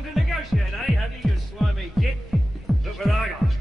Come to negotiate, eh? Have you, you slimy git? Look what I got.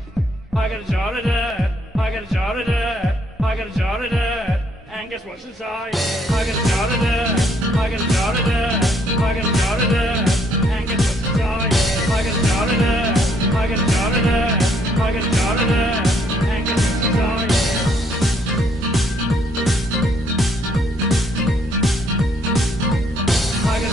I got a jar of dirt. I got a jar of dirt. I got a jar of dirt. And guess what's inside? I got a jar of dirt. I got a jar of dirt. I got a jar of dirt. And guess what's inside? I got a jar of dirt.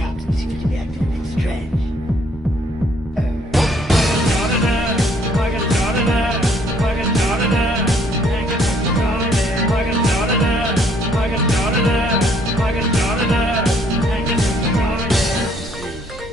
The seems to be acting a bit strange.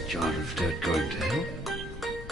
Jar of dirt going to?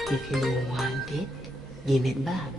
If you want it, give it back.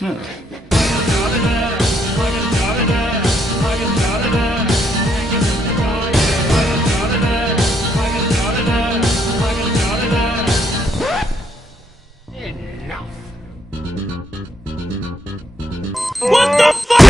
I What the fuck?